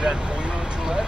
giren oyuncular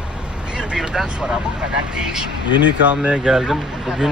birbirinden sonra bu kadar değişik. Yeni yük almaya geldim. Bugün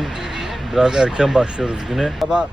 biraz erken başlıyoruz güne. Ama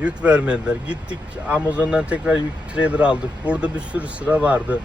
yük vermediler. Gittik Amazon'dan tekrar yük trailer aldık. Burada bir sürü sıra vardı.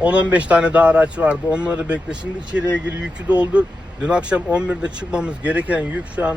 10-15 tane daha araç vardı. Onları bekle. Şimdi içeriye gir yükü doldur. Dün akşam 11'de çıkmamız gereken yük şu an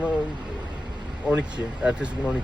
12. Ertesi gün 12.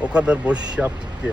O kadar boş iş yaptık ki.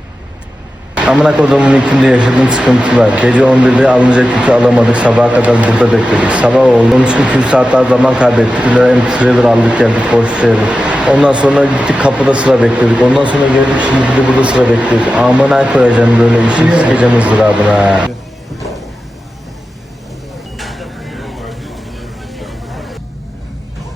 Amına kodumun yükünde yaşadığım sıkıntılar. Gece 11'de alınacak yükü alamadık. Sabaha kadar burada bekledik. Sabah oldu. Onun için 2 saatler zaman kaybettik. Hem trailer aldık geldik boş trailer. Ondan sonra gittik kapıda sıra bekledik. Ondan sonra geldik şimdi bir de burada sıra bekliyoruz. Amına koyacağım böyle işi sikeceğim ızdırabına.